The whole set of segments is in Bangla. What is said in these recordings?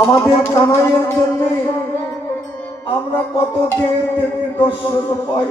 আমাদের কানাইয়ের জন্য আমরা কত দেব দেবীর দর্শন পাই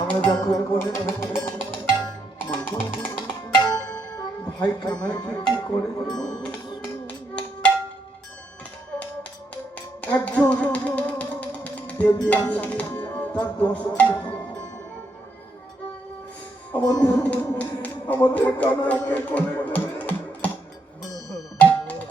আমরা ভাই কানাইকে কি করে একজন দেবী তার আছে। আমাদের আমাদের কানাইকে করে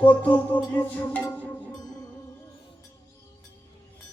কত কিছু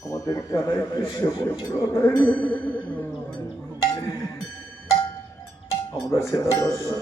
আমাদের কানাইকে করে আমরা সেটা দর্শন।